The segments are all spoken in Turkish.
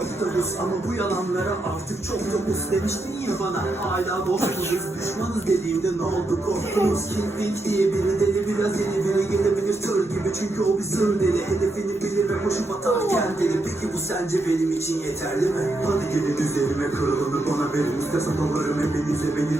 Octopus Ama bu yalanlara artık çok dokuz demiştin ya bana Hala dostuz düşmanız dediğimde ne oldu korktunuz Kingpin diye biri deli biraz yeni biri gelebilir tır gibi Çünkü o bir sır deli hedefini bilir ve koşup atarken deli Peki bu sence benim için yeterli mi? Hadi gelin üzerime kırılını bana verin İstersen dolarım hepinize beni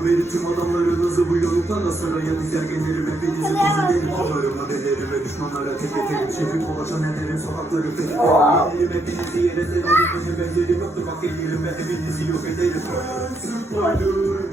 Sana verin tüm adamlarınızı bu yoluklarla sıraya dizer gelirim Hepinizi kuzulerim Ağlarıma delerime düşmanlara tek eterim Şefik ulaşan ederim sokakları fethederim Yenerim hepinizi yere sererim Benim benzerim yoktu bak gelirim ve hepinizi yok ederim. Ben Spiderman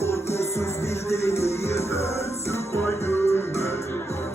Korkusuz bir deliyim Ben Spiderman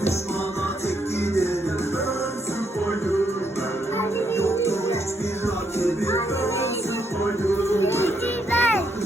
Düşmana tek giderim. Ben Spiderman Yoktur hiçbir rakibi. Ben Spiderman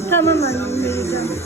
Tamam vereceğim.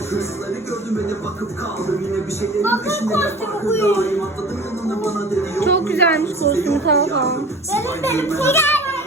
Hırsızları gördüm ve de bakıp kaldım Yine bir şeylerin Bakın peşinde kostümü farkı buyur. daim Atladım yolunu bana dedi yok Çok güzelmiş kostümü, tamam. yardım? Benim benim Spiderman.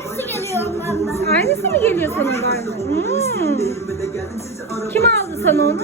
Aynısı geliyor benden. Aynısı mı geliyor sana Barbie? Hmm. Kim aldı sana onu?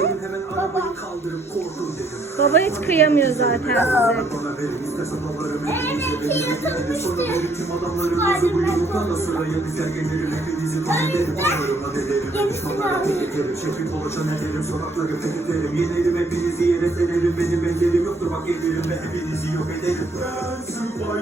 Arabayı kaldırıp korkun dedim. Baba hiç kıyamıyor zaten size. Bana verin istersen dolarım hepinize Evet, Beni yatılmıştı. Sonra verin tüm adamlarınızı bu yoluklarla sıraya dizer gelirim Hepinizi tuzelerim Ağlarıma delerim Düşmanlara tek ederim Şefik ulaşan ederim Sokakları fethederim Yenerim hepinizi yere sererim Benim benzerim yoktur. Bak gelirim Ve hepinizi yok ederim. Ben Spiderman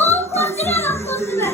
Oo kostüme bak kostüme.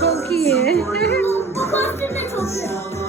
Çok iyi. Bu, bu kostüm de çok iyi.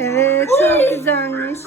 Evet çok güzelmiş.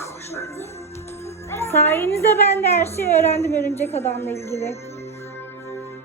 Sayenizde ben de her şeyi öğrendim örümcek adamla ilgili.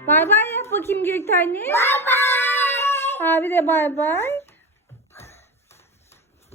Bay bay yap bakayım Gökten Bye bye. Abi de bay bay.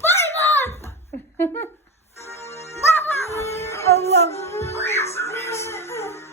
Bay bay.